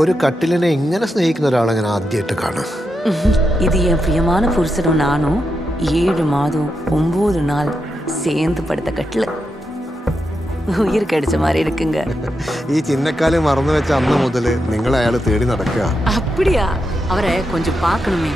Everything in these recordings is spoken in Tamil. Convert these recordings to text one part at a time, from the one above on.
ഒരു കട്ടിലിനെ ഇങ്ങനെ സ്നേഹിക്കുന്ന ഒരാളെ ഞാൻ ആദ്യമായിട്ട് കാണാം இது என் பிரியமான புருஷனும் நானும் ஏழு மாதம் ஒன்பது நாள் சேர்ந்து படுத்த கட்டில் உயிர் கிடைச்ச மாதிரி இருக்குங்க ഈ ചിന്നക്കാല് മറന്നു വെച്ച അന്ന് മുതൽ നിങ്ങൾ അയാൾ തേടി നടക്കുക அப்படியா அவரை கொஞ்சம் பார்க்கணுமே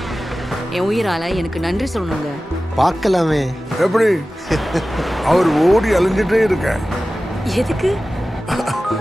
என் உயிரால எனக்கு நன்றி சொல்லணுங்க പാക്കലാമേ எப்படி அவர் ஓடி அலைஞ்சிட்டே இருக்க எதுக்கு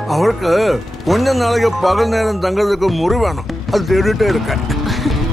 அவருக்கு கொஞ்ச நாளைக்கு பகல் நேரம் தங்குறதுக்கு முറി வேணும். அது தேடிட்டே இருக்க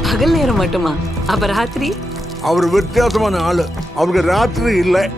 பகல் நேரம் மட்டுமா? அப்ப ராத்திரி? அவர் வித்தியாசமான ஆளு. அவருக்கு ராத்திரி இல்லை.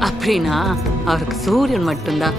அப்படின்னா அவருக்கு சூரியன் மட்டும்தான்.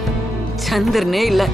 சந்திரனே இல்லை.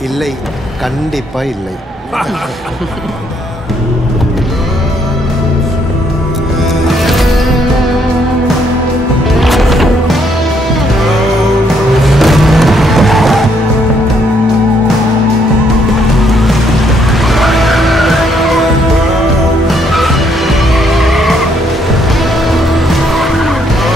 இல்லை கண்டிப்பா இல்லை.